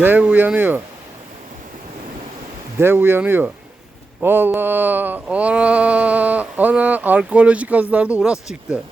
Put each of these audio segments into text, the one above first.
Dev uyanıyor. Dev uyanıyor. Allah! Ana! Ana! Arkeolojik kazılarda Uras çıktı.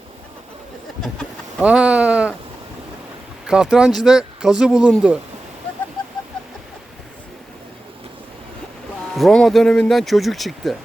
Aha! Katrancı'da kazı bulundu. Roma döneminden çocuk çıktı.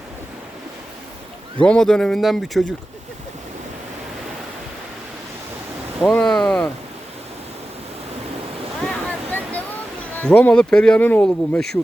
Roma döneminden bir çocuk. Ana! Romalı Perihan'ın oğlu bu meşhur.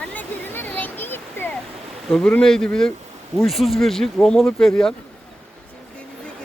Anne derinin rengi gitti. Öbürü neydi bir de huysuz virjin Romalı Perihan.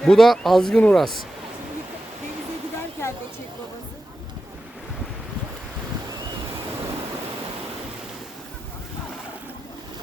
Bu da Azgın Uras. şimdi denize giderken de çek babası.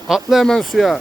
Atla hemen suya.